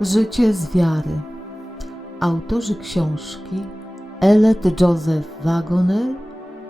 Życie z wiary. Autorzy książki Ellet Joseph Wagoner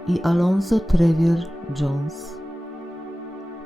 i Alonso Trevier Jones.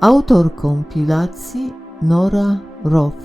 Autor kompilacji Nora Roth.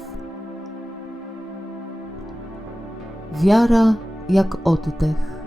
Wiara jak oddech.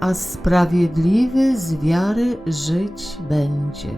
A sprawiedliwy z wiary żyć będzie.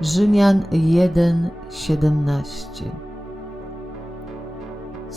Rzymian 1:17.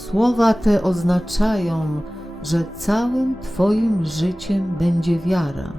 Słowa te oznaczają, że całym Twoim życiem będzie wiara,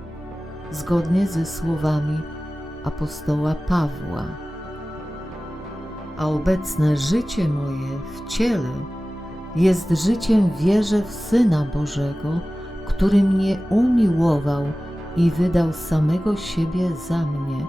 zgodnie ze słowami apostoła Pawła. A obecne życie moje w ciele jest życiem wierze w Syna Bożego, który mnie umiłował i wydał samego siebie za mnie.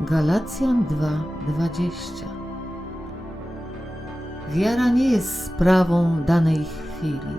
Galacjan 2:20 Wiara nie jest sprawą danej chwili.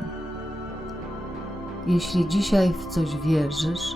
Jeśli dzisiaj w coś wierzysz,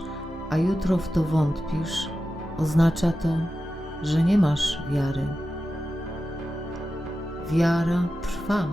a jutro w to wątpisz, oznacza to, że nie masz wiary. Wiara trwa.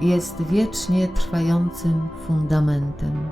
Jest wiecznie trwającym fundamentem.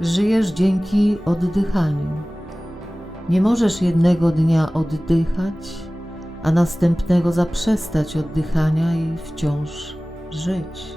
Żyjesz dzięki oddychaniu. Nie możesz jednego dnia oddychać, a następnego zaprzestać oddychania i wciąż żyć.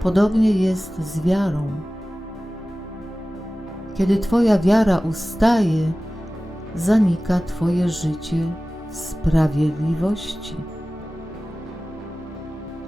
Podobnie jest z wiarą. Kiedy Twoja wiara ustaje, zanika Twoje życie sprawiedliwości.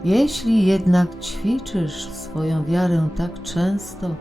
Jeśli jednak ćwiczysz swoją wiarę tak często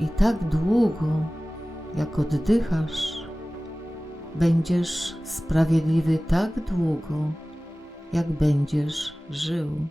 i tak długo, jak oddychasz, będziesz sprawiedliwy tak długo, jak będziesz żył.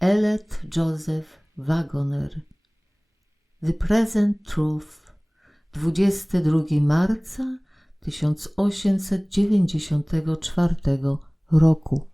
Ellet Joseph Wagoner. The Present Truth. 22 marca 1894 roku